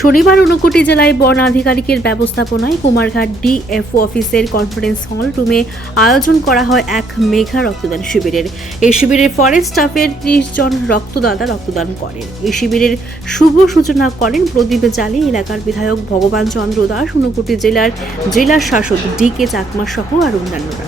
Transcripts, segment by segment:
শনিবার ঊনকোটি জেলায় বন আধিকারিকের ব্যবস্থাপনায় কুমারঘাট ডিএফও অফিসের কনফারেন্স হল। রুমে আয়োজন করা হয় এক মেঘা রক্তদান শিবিরের। এই শিবিরের ফরেস্ট স্টাফের ত্রিশ জন রক্তদাতা রক্তদান করেন। এই শিবিরের শুভ সূচনা করেন প্রদীপ জালি, এলাকার বিধায়ক ভগবান চন্দ্র দাস, ঊনকোটি জেলার জেলা শাসক ডি কে চাকমা সহ আর অন্যান্যরা।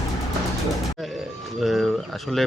আসলে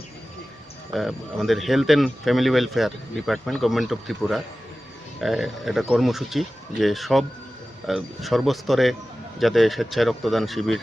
আমাদের health and family welfare department government of Tripura একটা কর্মসূচি যে সব সর্বস্তরে যাতে স্বেচ্ছায় রক্তদান শিবির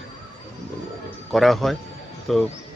করা হয়। তো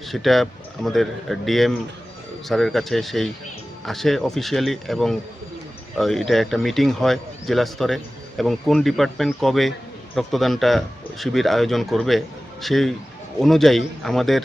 সেটা আমাদের ডিএম স্যারের কাছে সেই আসে অফিসিয়ালি এবং এটা একটা মিটিং হয় জেলা স্তরে এবং কোন ডিপার্টমেন্ট কবে রক্তদানটা শিবির আয়োজন করবে সেই অনুযায়ী আমাদের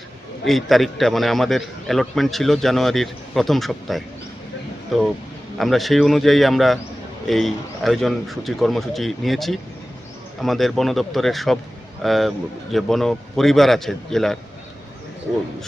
এই তারিখটা মানে আমাদের অ্যালটমেন্ট ছিল জানুয়ারির প্রথম সপ্তাহে। তো আমরা সেই অনুযায়ী আমরা এই আয়োজন সূচি কর্মসূচি নিয়েছি। আমাদের বন দপ্তরের সব যে বন পরিবার আছে জেলার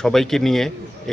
সবাইকে নিয়ে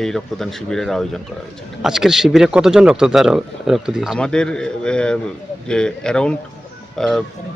এই রক্তদান শিবিরের আয়োজন করা হয়েছে। আজকের শিবিরে কতজন রক্তদান রক্ত দিয়েছে? আমাদের যে অ্যারাউন্ড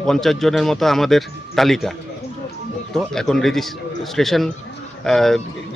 পঞ্চাশ জনের মতো আমাদের তালিকা। তো এখন রেজিস্ট্রেশন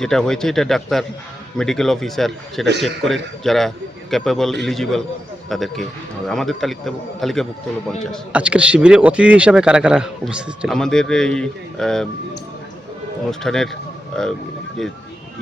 যেটা হয়েছে এটা ডাক্তার মেডিকেল অফিসার সেটা চেক করে যারা ক্যাপেবল এলিজিবল তাদেরকে হবে। আমাদের তালিকা তালিকাভুক্ত হলো পঞ্চাশ। আজকের শিবিরে অতিথি হিসাবে কারা কারা উপস্থিত আমাদের এই অনুষ্ঠানের যে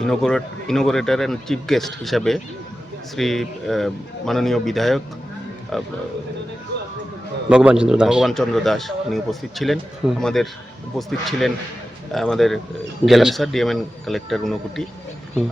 inaugurate inaugurator and chief guest হিসাবে শ্রী মাননীয় বিধায়ক ভগবান চন্দ্র দাস। ভগবান চন্দ্র দাস উনি উপস্থিত ছিলেন। আমাদের উপস্থিত ছিলেন আমাদের জেলা স্যার ডিএমএন কালেক্টর উনকুটি।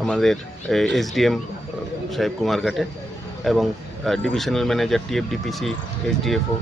আমাদের এসডিএম সাহেব কুমারঘাটে এবং divisional manager TFDPC SDFO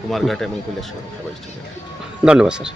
Kumarghat এবং কৈলাসহর সবাই ধন্যবাদ স্যার।